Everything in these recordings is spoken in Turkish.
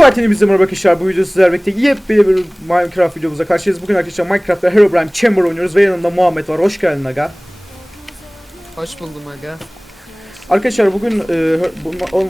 Güverteni merhaba arkadaşlar. Bu videoda sizlerle birlikte yepyeni bir Minecraft videomuza karşıyız. Bugün arkadaşlar Minecraft'ta Herobrine Chamber oynuyoruz ve yanında Muhammed var. Hoş geldin aga. Hoş buldum aga. Arkadaşlar bugün e, bu, o,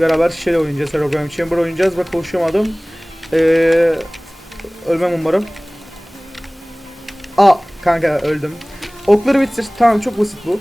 beraber şey oynayacağız. Herobrine Chamber oynayacağız. Bak konuşamadım. E, ölmem umarım. Aa kanka öldüm. Okları bitir. Tamam çok basit bu.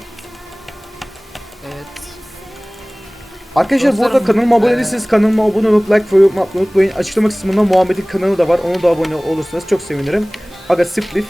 Arkadaşlar bu arada Dostlarım, kanalıma abone eee, değilseniz kanalıma abone olup like ve yorum atmayı unutmayın. Açıklama kısmında Muhammed'in kanalı da var. Ona da abone olursanız çok sevinirim. Aga Spliff.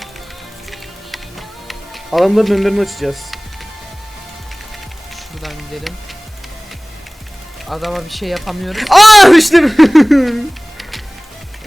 Adamların önlerini açacağız. Şuradan gidelim. Adama bir şey yapamıyoruz. Aa düştüm.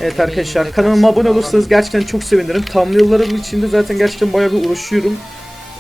evet arkadaşlar kanalıma abone olursanız gerçekten çok sevinirim. Thumbnail'larım içinde zaten gerçekten bayağı bir uğraşıyorum.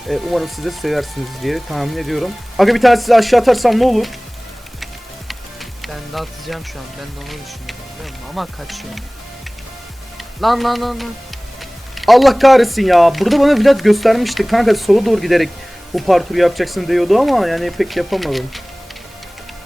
Ee, umarım siz de seversiniz diye tahmin ediyorum. Aga bir tane size aşağı atarsam ne olur? Ben de atacağım şu an. Ben de onu düşünüyorum. biliyor musun? Ama kaçıyor. Lan lan lan lan. Allah kahretsin ya. Burada bana Vlad göstermişti. Kanka sola doğru giderek bu parkuru yapacaksın diyordu ama yani pek yapamadım.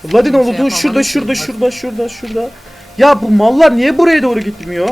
Vladin oldu. yapamadı Şurada şurada şurada şurada şurada. Ya bu mallar niye buraya doğru gitmiyor?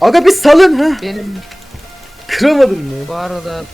Aga bir salın ha. Benim Kıramadın mı? bu arada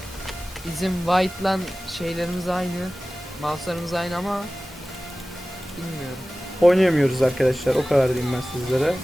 bizim White'lan şeylerimiz aynı. Mouse'larımız aynı ama bilmiyorum. Oynayamıyoruz arkadaşlar. O kadar diyeyim ben sizlere.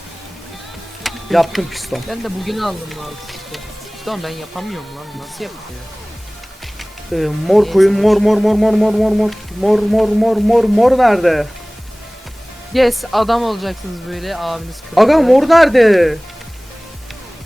Yaptım piston. Ben de bugün aldım işte. Tamam ben yapamıyorum lan. Nasıl yapıyor? Ee, mor koyun mor mor mor mor mor mor mor mor mor mor mor mor nerede? Yes adam olacaksınız böyle abiniz kötü. Aga mor nerede?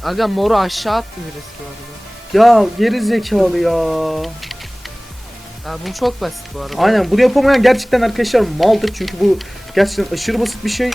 Aga moru aşağı attı birisi bu arada. Ya geri zekalı ya. Ya bu çok basit bu arada. Aynen bunu yapamayan gerçekten arkadaşlar maldır çünkü bu gerçekten aşırı basit bir şey.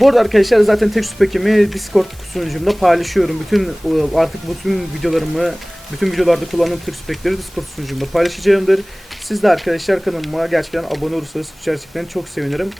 Bu arada arkadaşlar zaten tek spekimi Discord sunucumda paylaşıyorum. Bütün e, artık bütün videolarımı, bütün videolarda kullandığım tek spekleri Discord sunucumda paylaşacağımdır. Siz de arkadaşlar kanalıma gerçekten abone olursanız gerçekten çok sevinirim.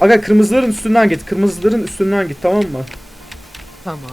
Aga kırmızıların üstünden git. Kırmızıların üstünden git tamam mı? Tamam.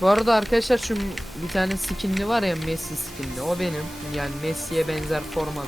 Bu arada arkadaşlar şu bir tane skinli var ya Messi skinli. O benim. Yani Messi'ye benzer formalı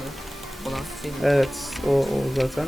olan benim. Evet o, o zaten.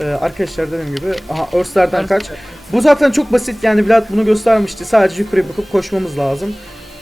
Ee, arkadaşlar dediğim gibi aha Örslerden kaç. Bu zaten çok basit yani Vlad bunu göstermişti. Sadece yukarıya bakıp koşmamız lazım.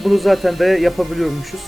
Bunu zaten de yapabiliyormuşuz.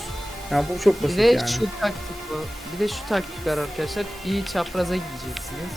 Yani bu çok Bir basit de yani. şu taktik bu. Bir de şu taktik var arkadaşlar. İyi çapraza gideceksiniz.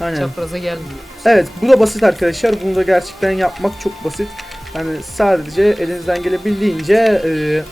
Aynen. Çapraza gelmiyor. Evet bu da basit arkadaşlar. Bunu da gerçekten yapmak çok basit. Yani sadece elinizden gelebildiğince e,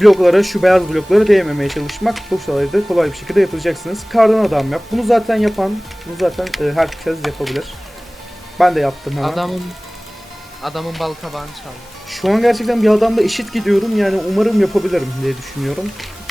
bloklara şu beyaz bloklara değmemeye çalışmak. Bu sayede kolay bir şekilde yapacaksınız. Kardan adam yap. Bunu zaten yapan, bunu zaten e, herkes yapabilir. Ben de yaptım hemen. Adamın adamın bal kabağını çaldı. Şu an gerçekten bir adamla eşit gidiyorum. Yani umarım yapabilirim diye düşünüyorum.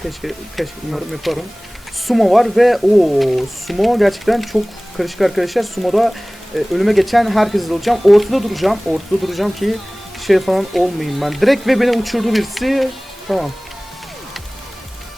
Keşke keşke umarım yaparım. Sumo var ve o sumo gerçekten çok karışık arkadaşlar. Sumo'da e, önüme geçen herkesi alacağım. Ortada duracağım. Ortada duracağım ki şey falan olmayayım ben. Direkt ve beni uçurdu birisi. Tamam.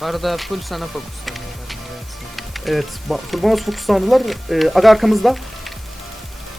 Bu arada full sana fokuslanıyorlar. Evet. Evet. ba- Furbanos fokuslandılar. E, aga arkamızda.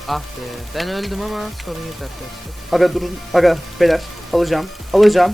Ah be ben öldüm ama sorun yok arkadaşlar. Aga durun. Aga beyler. Alacağım. Alacağım.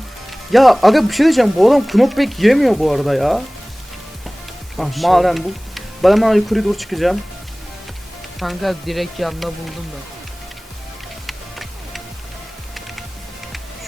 Ya aga bir şey diyeceğim. Bu adam knockback yemiyor bu arada ya. Ah Şey- madem bu. Ben hemen yukarı doğru çıkacağım. Kanka direkt yanında buldum ben.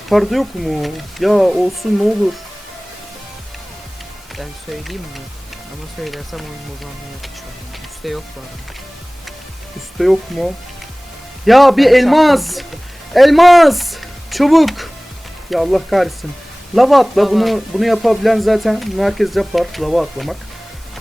Yukarıda yok mu? Ya olsun ne olur. Ben söyleyeyim mi? Ama söylersem oyun bozanlığı olurum. Üste yok bu arada. Üstte yok mu? Ya bir Ben elmas. çarptım. Elmas. Çabuk. Ya Allah kahretsin. Lava atla. Lava. Bunu bunu yapabilen zaten bunu herkes yapar. Lava atlamak.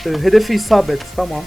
Ee, hedefi isabet. Tamam.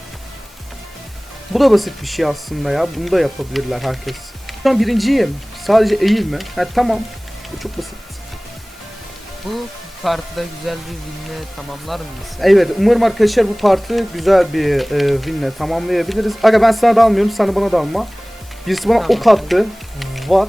Bu da basit bir şey aslında ya. Bunu da yapabilirler herkes. Şu an birinciyim. Sadece eğilme. Ha tamam. Bu çok basit. Bu partide güzel bir winle tamamlar mıyız? Evet umarım arkadaşlar bu partı güzel bir e, winle tamamlayabiliriz. Aga ben sana dalmıyorum sen de bana dalma. Birisi bana Tamam. ok attı. What?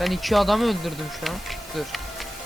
Ben iki adam öldürdüm şu an. Dur.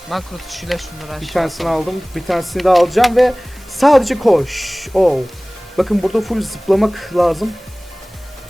Makro tuşuyla şunları aşağı Bir tanesini atalım. aldım. Bir tanesini daha alacağım ve sadece koş. Oh. Bakın burada full zıplamak lazım.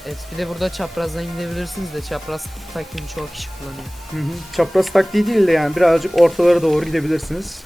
Evet bir de burada çaprazdan gidebilirsiniz de çapraz takvimi çoğu kişi kullanıyor. Hı hı. Çapraz taktiği değil de yani birazcık ortalara doğru gidebilirsiniz.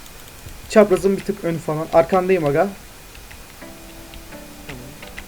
Çaprazın bir tık önü falan. Arkandayım aga. Tamam.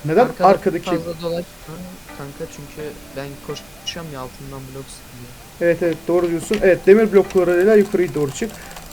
Neden Arkada arkadaki? fazla dolaşma kanka çünkü ben koşacağım ya altından blok sıkılıyor. Evet evet doğru diyorsun. Evet demir bloklarıyla yukarıya doğru çık.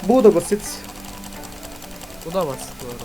Bu da basit. Bu da basit bu arada.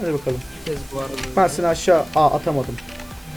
Hadi bakalım. Bir kez bu arada. Ben seni aşağı Aa, atamadım.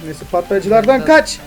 Neyse patlayıcılardan kaç.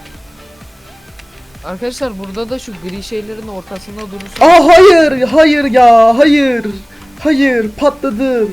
Arkadaşlar burada da şu gri şeylerin ortasında durursun. Aa hayır hayır ya hayır. Hayır patladım.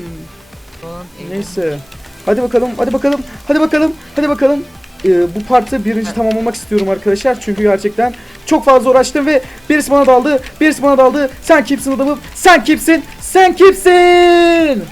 falan. Neyse. Hadi bakalım, hadi bakalım, hadi bakalım, hadi bakalım. Ee, bu partı birinci tamamlamak istiyorum arkadaşlar. Çünkü gerçekten çok fazla uğraştım ve birisi bana daldı, birisi bana daldı. Sen kimsin adamım? Sen kimsin? Sen kimsin?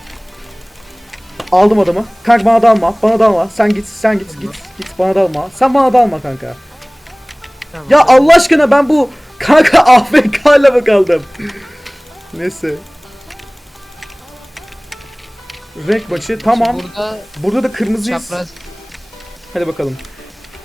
Aldım adamı. Kanka bana dalma, bana dalma. Sen git, sen git, git, git. Bana dalma. Sen bana dalma kanka. Tamam. Ya Allah aşkına ben bu kanka AFK ile mi kaldım? Neyse. Renk maçı tamam. Burada Burada da kırmızıyız. çapraz Hadi bakalım.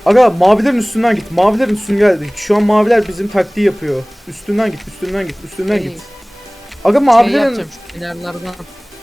Aga mavilerin üstünden git. Mavilerin üstünden geldik. Şu an maviler bizim taktiği yapıyor. Üstünden git, üstünden git, üstünden Şey, git. Aga şey mavilerin yapacağım şu kenarlardan.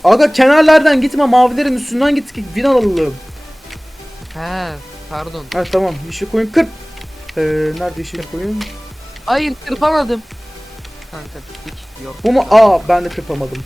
Aga kenarlardan gitme. Mavilerin üstünden git ki win alalım. He pardon. Ha tamam. Yeşil koyun kır. Ee, nerede yeşil koyun? Hayır kırpamadım. Kanka dik yok. Bu mu? Aa ben de kırpamadım.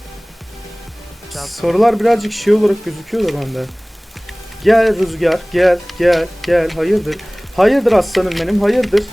Çarpma. Sorular birazcık şey olarak gözüküyorlar bende. Gel Rüzgar, gel, gel, gel. Hayırdır? Hayırdır aslanım benim, hayırdır?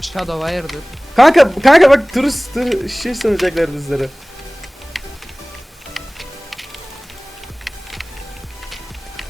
Shadow hayırdır? Kanka, kanka bak turist tur, şey sanacaklar bizleri.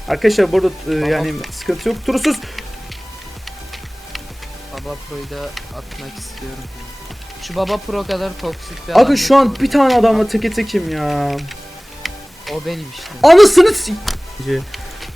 Arkadaşlar burada e, yani sıkıntı yok. Turusuz. Baba Pro'yu da atmak istiyorum. Şu Baba Pro kadar toksik bir adam Aga şu an bir tane adamla teke tekim ya. O benim işte. Anasını s-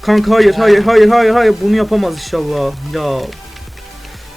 Kanka hayır hayır hayır hayır hayır bunu yapamaz inşallah. Ya.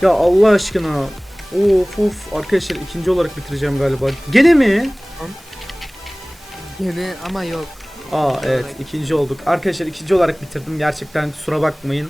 Ya Allah aşkına. Of of arkadaşlar ikinci olarak bitireceğim galiba. Gene mi? Gene ama yok. Aa evet ikinci olduk. Arkadaşlar ikinci olarak bitirdim. Gerçekten kusura bakmayın.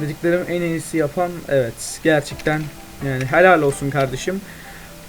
Dediklerim en iyisi yapan evet gerçekten yani helal olsun kardeşim.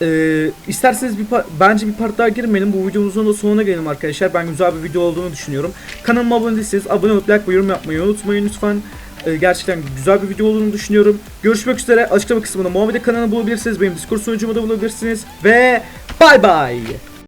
Ee, isterseniz bir bence bir part daha girmeyelim. Bu videomuzun da sonuna gelelim arkadaşlar. Ben güzel bir video olduğunu düşünüyorum. Kanalıma abone değilseniz abone olup like ve yorum yapmayı unutmayın lütfen. Ee, gerçekten güzel bir video olduğunu düşünüyorum. Görüşmek üzere. Açıklama kısmında Muhammed'e kanalını bulabilirsiniz. Benim Discord sunucumu da bulabilirsiniz. Ve bay bay.